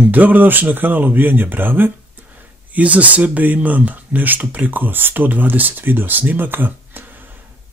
Dobrodošli na kanal Ubijanje Brave. Iza sebe imam nešto preko 120 video snimaka.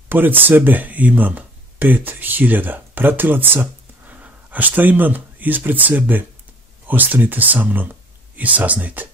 Pored sebe imam 5000 pratilaca. A šta imam ispred sebe? Ostanite sa mnom i saznajte.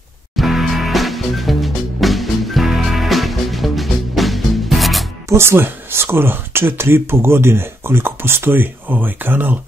Posle skoro četiri i po godine koliko postoji ovaj kanal,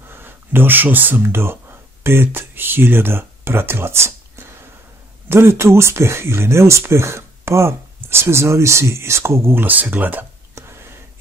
došao sam do 5000 pratilaca. Da li je to uspeh ili neuspeh, pa sve zavisi iz kog ugla se gleda.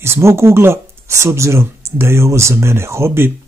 Iz mog ugla, s obzirom da je ovo za mene hobi,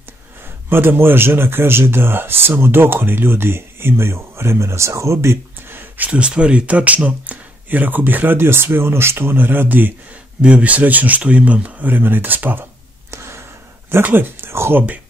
mada moja žena kaže da samo dokoni ljudi imaju vremena za hobi, što je u stvari i tačno, jer ako bih radio sve ono što ona radi, bio bih srećan što imam vremena i da spavam. Dakle, hobi.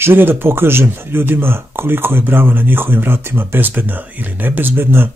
Želja da pokažem ljudima koliko je brava na njihovim vratima bezbedna ili nebezbedna,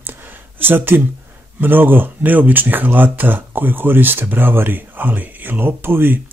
zatim mnogo neobičnih alata koje koriste bravari, ali i lopovi,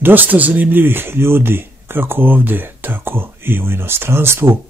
dosta zanimljivih ljudi, kako ovde, tako i u inostranstvu.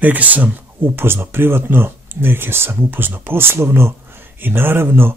Neke sam upozno privatno, neke sam upozno poslovno i naravno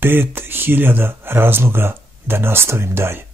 5000 razloga da nastavim dalje.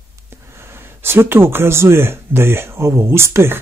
Sve to ukazuje da je ovo uspeh,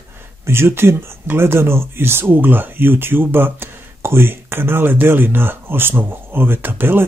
međutim, gledano iz ugla YouTube-a koji kanale deli na osnovu ove tabele,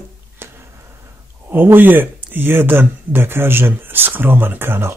ovo je jedan, da kažem, skroman kanal.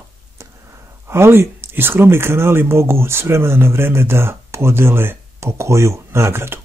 Ali i skromni kanali mogu s vremena na vreme da podele po koju nagradu.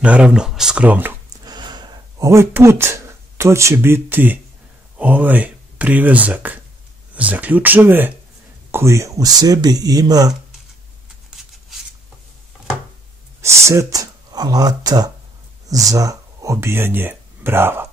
Naravno, skromnu. Ovaj put to će biti ovaj privezak za ključeve koji u sebi ima set alata za obijanje brava.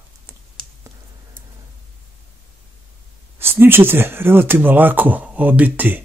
S njim ćete relativno lako obiti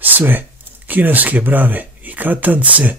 sve kineske brave i katance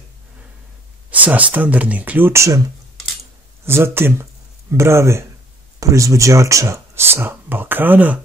sa standardnim ključem, zatim brave proizvođača sa Balkana,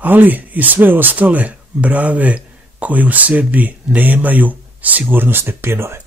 ali i sve ostale brave koje u sebi nemaju sigurnosne pinove.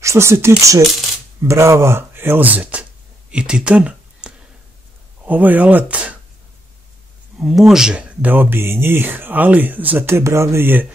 Što se tiče brava Elzet i Titan, ovaj alat može da obije njih, ali za te brave je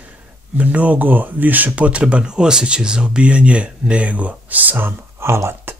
mnogo više potreban osjećaj za obijanje nego sam alat.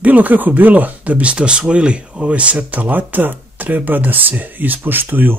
Bilo kako bilo, da biste osvojili ovaj set alata, treba da se ispoštuju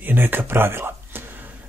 i neka pravila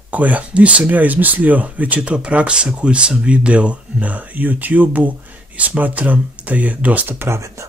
koja nisam ja izmislio, već je to praksa koju sam video na YouTube-u i smatram da je dosta pravedna.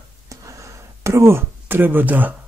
Prvo treba da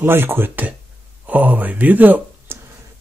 lajkujete ovaj video,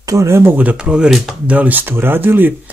to ne mogu da proverim da li ste uradili,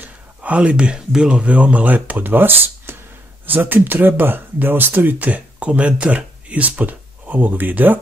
ali bi bilo veoma lepo od vas. Zatim treba da ostavite komentar ispod ovog videa,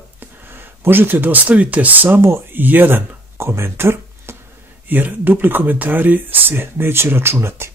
možete da ostavite samo jedan komentar, jer dupli komentari se neće računati.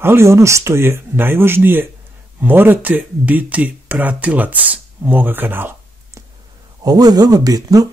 Ali ono što je najvažnije, morate biti pratilac moga kanala. Ovo je veoma bitno,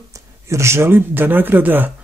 jer želim da nagrada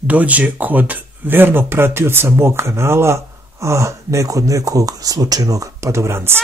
dođe kod vernog pratioca mog kanala, a ne kod nekog slučajnog padobranca.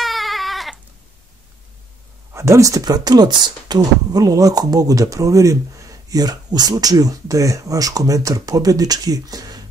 A da li ste pratilac, to vrlo lako mogu da provjerim, jer u slučaju da je vaš komentar pobednički,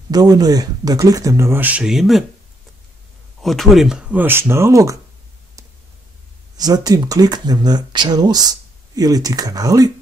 dovoljno je da kliknem na vaše ime, otvorim vaš nalog, zatim kliknem na channels ili ti kanali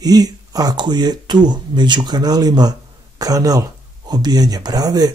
i ako je tu među kanalima kanal obijanja brave,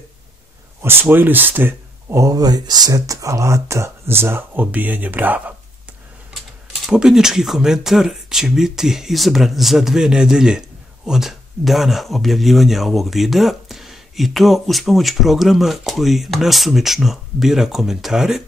osvojili ste ovaj set alata za obijanje brava. Pobjednički komentar će biti izabran za dve nedelje od dana objavljivanja ovog videa i to uz pomoć programa koji nasumično bira komentare,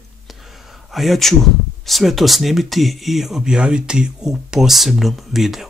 a ja ću sve to snimiti i objaviti u posebnom videu.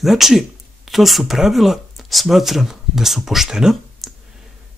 Znači, to su pravila, smatram da su poštena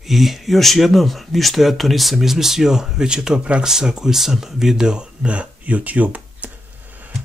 i još jednom, ništa ja to nisam izmislio, već je to praksa koju sam video na YouTube.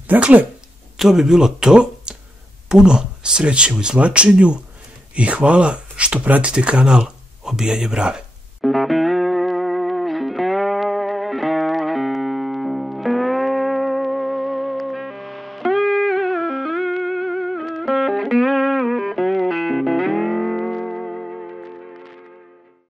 Dakle, to bi bilo to. Puno sreće u izvlačenju i hvala što pratite kanal Obijanje brave.